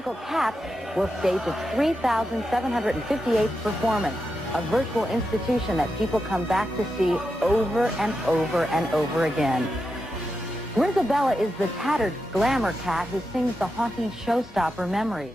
theatrical cats will stage its 3,758th performance, a virtual institution that people come back to see over and over and over again. Grizabella is the tattered glamour cat who sings the haunting showstopper memories.